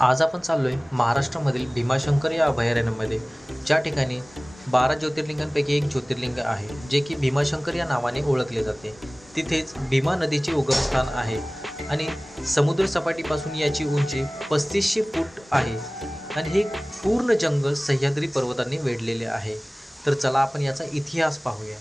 आज आपण चाललो आहे महाराष्ट्रामधील भीमाशंकर या अभयारण्यामध्ये. ज्या ठिकाणी बारा ज्योतिर्लिंगांपैकी एक ज्योतिर्लिंग आहे जे की भीमाशंकर या नावाने ओळखले जाते. तिथेच भीमा नदीचे उगमस्थान आहे आणि समुद्रसपाटीपासून याची उंची पस्तीसशे फूट आहे आणि हे पूर्ण जंगल सह्याद्री पर्वतांनी वेढलेले आहे. तर चला आपण याचा इतिहास पाहूया.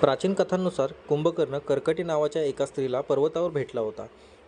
प्राचीन कथांनुसार कुंभकर्ण कर्कटी नावाच्या एका स्त्रीला पर्वतावर भेटला होता.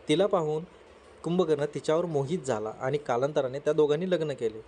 तिला पाहून कुंभकर्ण तिच्यावर मोहित झाला आणि कालांतराने त्या दोघांनी लग्न केले.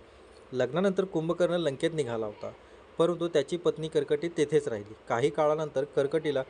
लग्नानंतर कुंभकर्ण लंकेत निघाला होता परंतु त्याची पत्नी कर्कटी तेथेच राहिली. काही काळानंतर कर्कटीला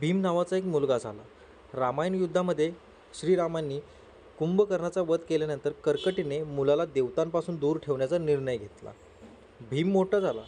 भीम नावाचा एक मुलगा झाला. रामायण युद्धामध्ये श्रीरामांनी कुंभकर्णाचा वध केल्यानंतर कर्कटीने मुलाला देवतांपासून दूर ठेवण्याचा निर्णय घेतला. भीम मोठा झाला.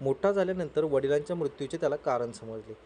मोठा झाल्यानंतर वडिलांच्या मृत्यूचे त्याला कारण समजले.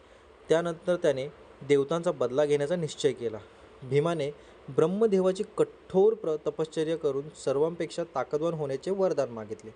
त्यानंतर त्याने देवतांचा बदला घेण्याचा निश्चय केला. भीमाने ब्रह्मदेवाची कठोर प्र तपश्चर्या करून सर्वांपेक्षा ताकदवान होण्याचे वरदान मागितले.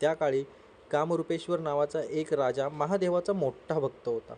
त्या काळी कामरूपेश्वर नावाचा एक राजा महादेवाचा मोठा भक्त होता.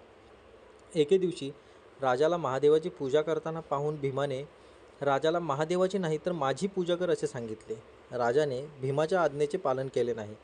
एके दिवशी राजाला महादेवाची पूजा करताना पाहून भीमाने राजाला महादेवाची नाही तर माझी पूजा कर असे सांगितले. राजाने भीमाच्या आज्ञेचे पालन केले नाही.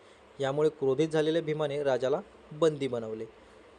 यामुळे क्रोधित झालेल्या भीमाने राजाला बंदी बनवले.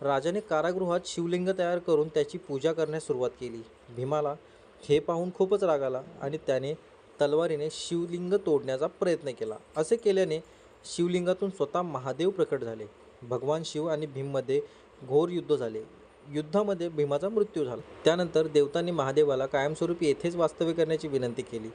राजाने कारागृहात शिवलिंग तयार करून त्याची पूजा करण्यास सुरुवात केली. भीमाला हे पाहून खूपच राग आला आणि त्याने तलवारीने शिवलिंग तोडण्याचा प्रयत्न केला. असे केल्याने शिवलिंगातून स्वतः महादेव प्रकट झाले. भगवान शिव आणि भीममध्ये घोर युद्ध झाले. युद्धामध्ये भीमाचा मृत्यू झाला. त्यानंतर देवतांनी महादेवाला कायमस्वरूपी येथेच वास्तव्य करण्याची विनंती केली.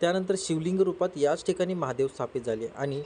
त्यानंतर शिवलिंग रूपात याच ठिकाणी महादेव स्थापित झाले आणि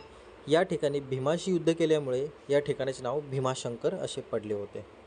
या ठिकाणी भीमाशी युद्ध केल्यामुळे या ठिकाणाचे नाव भीमाशंकर असे पडले होते.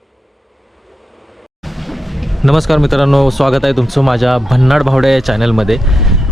नमस्कार मित्रांनो स्वागत आहे तुमचं माझ्या भन्नाड भावड्या या चॅनलमध्ये.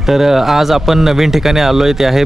तर आज आपण नवीन ठिकाणी आलो आहे ते आहे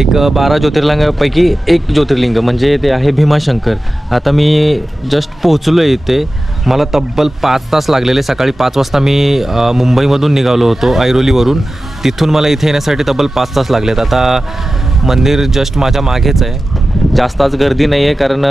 एक बारा ज्योतिर्लिंगापैकी एक ज्योतिर्लिंग म्हणजे ते आहे भीमाशंकर. आता मी जस्ट पोहोचलो आहे इथे. मला तब्बल पाच तास लागलेले सकाळी पाच वाजता मी मुंबईमधून निघालो होतो ऐरोलीवरून. तिथून मला इथे येण्यासाठी तब्बल पाच तास लागलेत. आता मंदिर जस्ट माझ्या मागेच आहे. जास्त आज गर्दी नाही आहे कारण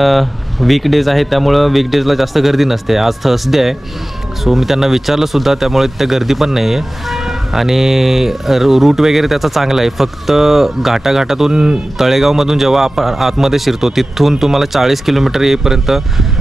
वीकडेज आहे त्यामुळं वीकडेजला जास्त गर्दी नसते. आज थर्सडे आहे. सो मी त्यांना विचारलंसुद्धा त्यामुळे तिथे गर्दी पण नाही आहे आणि रू रूट वगैरे त्याचा चांगला आहे. फक्त घाटाघाटातून तळेगावमधून जेव्हा आपण आतमध्ये शिरतो तिथून तुम्हाला चाळीस किलोमीटर येईपर्यंत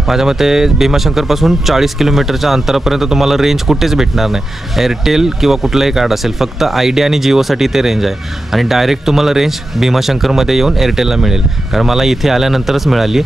माझ्या मते भीमाशंकरपासून चाळीस किलोमीटरच्या अंतरापर्यंत तुम्हाला रेंज कुठेच भेटणार नाही. एअरटेल किंवा कुठलंही कार्ड असेल फक्त आयडिया आणि जिओसाठी ते रेंज आहे. आणि डायरेक्ट तुम्हाला रेंज भीमाशंकरमध्ये येऊन एअरटेलला मिळेल. कारण मला इथे आल्यानंतरच मिळाली.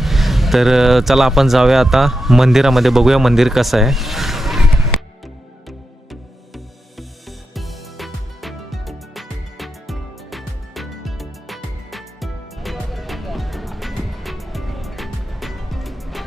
तर चला आपण जाऊया आता मंदिरामध्ये. बघूया मंदिर कसं आहे.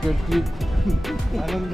आनंद?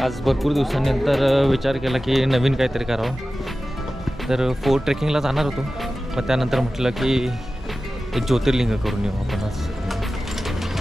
आज भरपूर दिवसांनंतर विचार केला की नवीन काहीतरी करावं. तर फोर्ट ट्रेकिंगला जाणार होतो. मग त्यानंतर म्हटलं की एक ज्योतिर्लिंग करून येऊ आपण आज.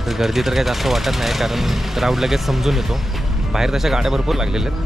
तर गर्दी तर काही जास्त वाटत नाही कारण क्राऊड लगेच समजून येतो. बाहेर तशा गाड्या भरपूर लागलेल्या आहेत.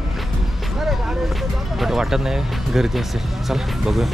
बट वाटत नाही गर्दी असेल. चला बघूया.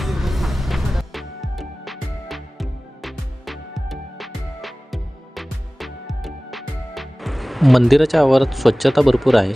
मंदिराच्या आवारात स्वच्छता भरपूर आहे.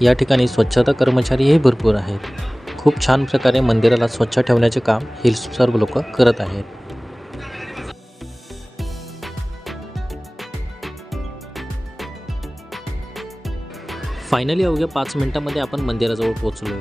या ठिकाणी स्वच्छता कर्मचारीही भरपूर आहेत. खूप छान प्रकारे मंदिराला स्वच्छ ठेवण्याचे काम हे सर्व लोक करत आहेत. फायनली अवघ्या पाच मिनटामध्ये आपण मंदिराजवळ पोहोचलो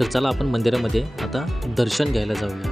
तर चला आपण मंदिरामध्ये आता दर्शन घ्यायला जाऊया.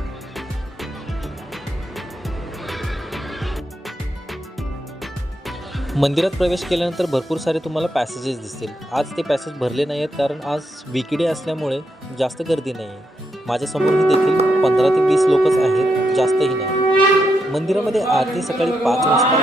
मंदिरात प्रवेश केल्यानंतर भरपूर सारे तुम्हाला पॅसेजेस दिसतील. आज ते पॅसेज भरले नाही आहेत कारण आज विकडे असल्यामुळे जास्त गर्दी नाही आहे माझ्यासमोरही देखील पंधरा ते वीस लोकच आहेत जास्तही नाही. मंदिरामध्ये आरती सकाळी पाच वाजता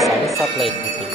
साडेसातला एक होते.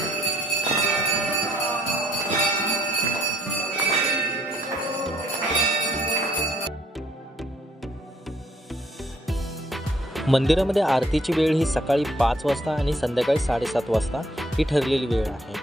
मंदिरामध्ये आरतीची वेळ ही सकाळी पाच वाजता आणि संध्याकाळी साडेसात वाजता ही ठरलेली वेळ आहे.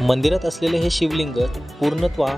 मंदिरात असलेले हे शिवलिंग पूर्णत्वा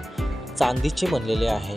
चांदीचे बनलेले आहे.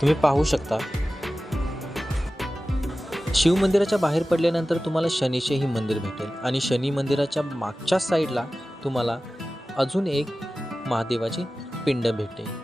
तुम्ही पाहू शकता. शिव मंदिराच्या बाहेर पडल्यानंतर तुम्हाला शनीचेही मंदिर भेटेल आणि शनी मंदिराच्या मागच्या साईडला तुम्हाला अजून एक महादेवाची पिंड भेटेल.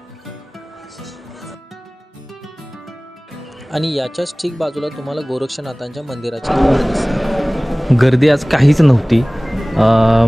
आणि याच्याच ठीक बाजूला तुम्हाला गोरक्षनाथांच्या मंदिराची गर्दी आज काहीच नव्हती.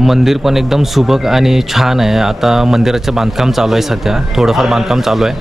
मंदिर पण एकदम सुबक आणि छान आहे. आता मंदिराचं बांधकाम चालू आहे सध्या. थोडंफार बांधकाम चालू आहे.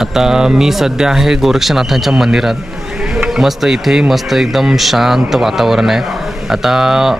आता मी सध्या आहे गोरक्षनाथांच्या मंदिरात. मस्त इथेही मस्त एकदम शांत वातावरण आहे. आता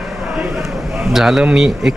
झालं मी एक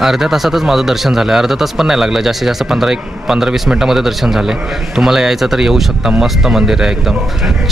अर्ध्या तासातच माझं दर्शन झालं. अर्धा तास पण नाही लागलं. जास्तीत जास्त पंधरा एक पंधरा वीस मिनटामध्ये दर्शन झाले. तुम्हाला यायचं तर येऊ शकता. मस्त मंदिर आहे एकदम.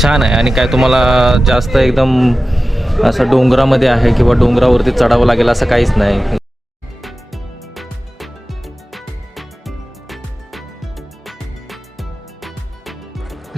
छान आहे. आणि काय तुम्हाला जास्त एकदम असं डोंगरामध्ये आहे किंवा डोंगरावरती चढावं लागेल असं काहीच नाही.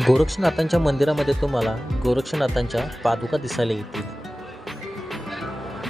गोरक्षनाथांच्या मंदिरामध्ये तुम्हाला गोरक्षनाथांच्या पादुका दिसायला येतील.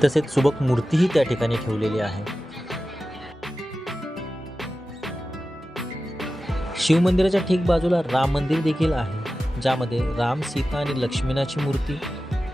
तसेच सुबक मूर्तीही त्या ठिकाणी ठेवलेली आहे. शिवमंदिराच्या ठीक बाजूला राम मंदिर देखील आहे ज्यामध्ये राम सीता आणि लक्ष्मीनाची मूर्ती.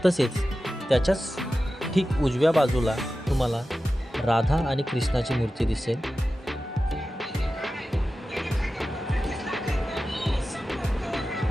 तसेच त्याच्याच ठीक उजव्या बाजूला तुम्हाला राधा आणि कृष्णाची मूर्ती दिसेल.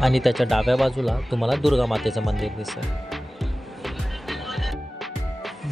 आणि त्याच्या डाव्या बाजूला तुम्हाला दुर्गा मातेचं मंदिर दिसेल.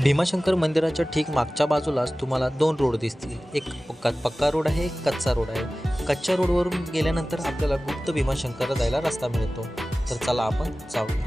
भीमाशंकर मंदिराच्या ठीक मागच्या बाजूलाच तुम्हाला दोन रोड दिसतील. एक पक्का पक्का रोड आहे एक कच्चा रोड आहे. कच्च्या रोडवरून गेल्यानंतर आपल्याला गुप्त भीमाशंकरला जायला रस्ता मिळतो. तर चला आपण जाऊया.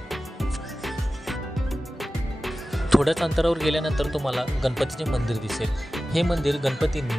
थोड्याच अंतरावर गेल्यानंतर तुम्हाला गणपतीचे मंदिर दिसेल. हे मंदिर गणपतींनी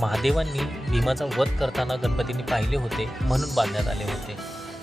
महादेवांनी भीमाचा वध करताना गणपतींनी पाहिले होते म्हणून बांधण्यात आले होते.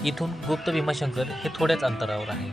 इथून गुप्त भीमाशंकर हे थोड्याच अंतरावर आहे.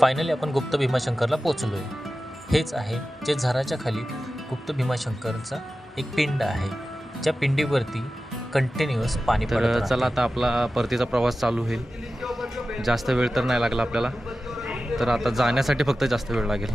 फायनली आपण गुप्त भीमाशंकरला पोचलोय आहे हेच आहे जे झराच्या खाली गुप्त भीमाशंकरचा एक पिंड आहे. ज्या पिंडीवरती कंटिन्युअस पाणी तर चला. आता आपला परतीचा प्रवास चालू होईल. जास्त वेळ तर नाही लागला आपल्याला. तर आता जाण्यासाठी फक्त जास्त वेळ लागेल.